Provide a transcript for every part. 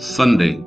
Sunday,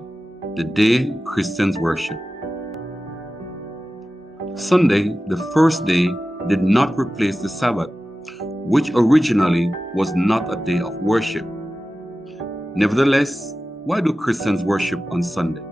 the day Christians worship. Sunday, the first day, did not replace the Sabbath, which originally was not a day of worship. Nevertheless, why do Christians worship on Sunday?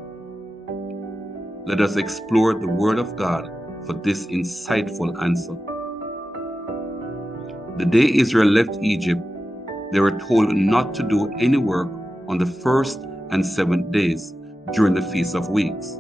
Let us explore the Word of God for this insightful answer. The day Israel left Egypt, they were told not to do any work on the first and seventh days during the Feast of Weeks.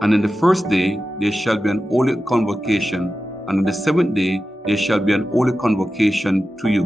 And in the first day there shall be an holy convocation, and on the seventh day there shall be an holy convocation to you.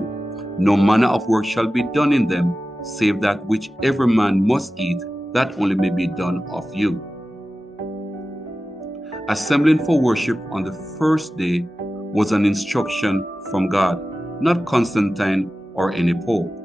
No manner of work shall be done in them, save that which every man must eat, that only may be done of you. Assembling for worship on the first day was an instruction from God, not Constantine or any pope.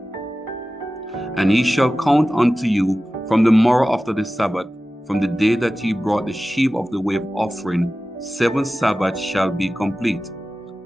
And he shall count unto you from the morrow after the Sabbath, from the day that he brought the sheep of the wave offering, seven Sabbaths shall be complete.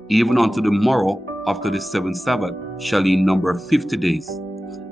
Even unto the morrow after the seventh Sabbath shall he number fifty days.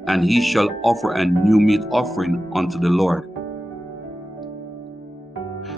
And he shall offer a new meat offering unto the Lord.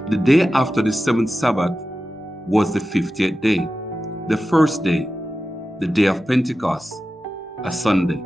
The day after the seventh Sabbath was the fiftieth day, the first day, the day of Pentecost, a Sunday.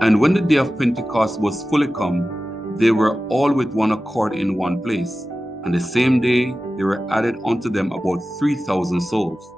And when the day of Pentecost was fully come, they were all with one accord in one place. And the same day there were added unto them about 3,000 souls.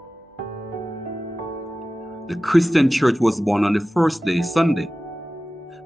The Christian church was born on the first day, Sunday.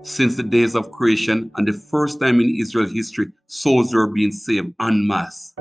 Since the days of creation and the first time in Israel history, souls were being saved en masse.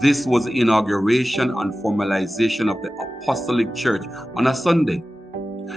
This was the inauguration and formalization of the apostolic church on a Sunday.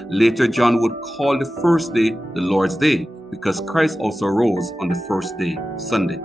Later, John would call the first day the Lord's Day because Christ also rose on the first day, Sunday.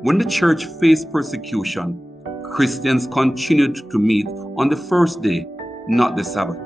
When the church faced persecution, Christians continued to meet on the first day, not the Sabbath.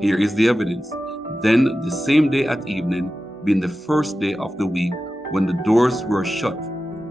Here is the evidence. Then, the same day at evening, being the first day of the week, when the doors were shut,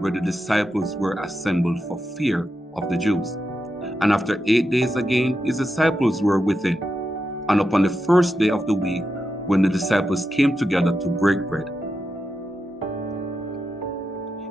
where the disciples were assembled for fear of the Jews. And after eight days again, his disciples were within and upon the first day of the week, when the disciples came together to break bread.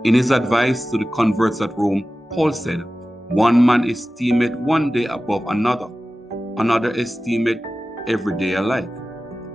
In his advice to the converts at Rome, Paul said, One man esteemeth one day above another, another esteemeth every day alike.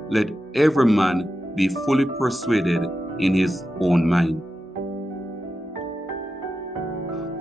Let every man be fully persuaded in his own mind.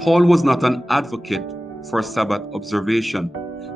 Paul was not an advocate for Sabbath observation,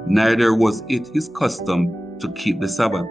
neither was it his custom to keep the Sabbath.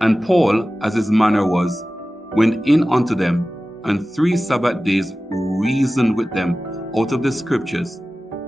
And Paul, as his manner was, went in unto them, and three Sabbath days reasoned with them out of the Scriptures,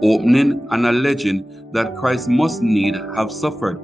opening and alleging that Christ must need have suffered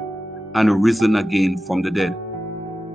and risen again from the dead,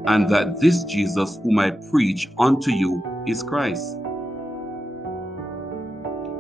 and that this Jesus whom I preach unto you is Christ.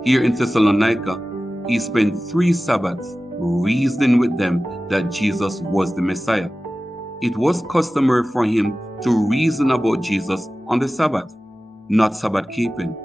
Here in Thessalonica, he spent three Sabbaths reasoning with them that Jesus was the Messiah. It was customary for him to reason about Jesus on the Sabbath, not Sabbath keeping.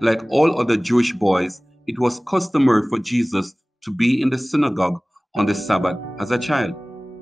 Like all other Jewish boys, it was customary for Jesus to be in the synagogue on the Sabbath as a child.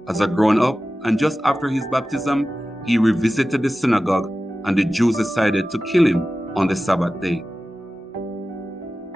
As a grown up, and just after his baptism, he revisited the synagogue, and the Jews decided to kill him on the Sabbath day.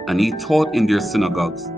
And he taught in their synagogues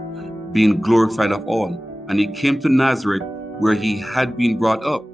being glorified of all. And he came to Nazareth, where he had been brought up.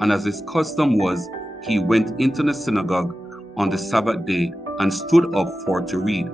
And as his custom was, he went into the synagogue on the Sabbath day and stood up for to read.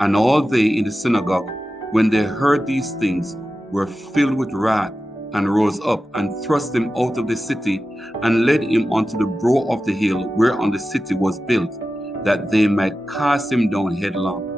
And all they in the synagogue, when they heard these things, were filled with wrath and rose up and thrust him out of the city and led him unto the brow of the hill whereon the city was built, that they might cast him down headlong.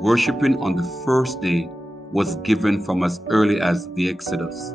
Worshipping on the first day was given from as early as the Exodus.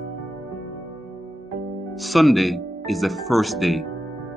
Sunday is the first day.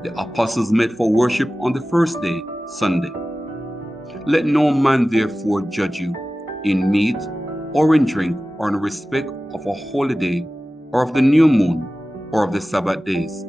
The apostles met for worship on the first day, Sunday. Let no man therefore judge you in meat or in drink or in respect of a holy day or of the new moon or of the Sabbath days,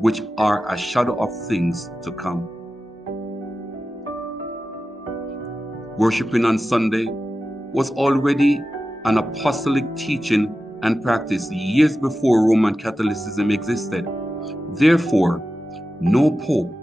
which are a shadow of things to come Worshipping on Sunday was already an apostolic teaching and practice years before Roman Catholicism existed. Therefore, no pope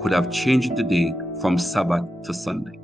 could have changed the day from Sabbath to Sunday.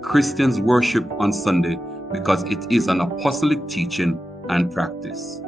Christians worship on Sunday because it is an apostolic teaching and practice.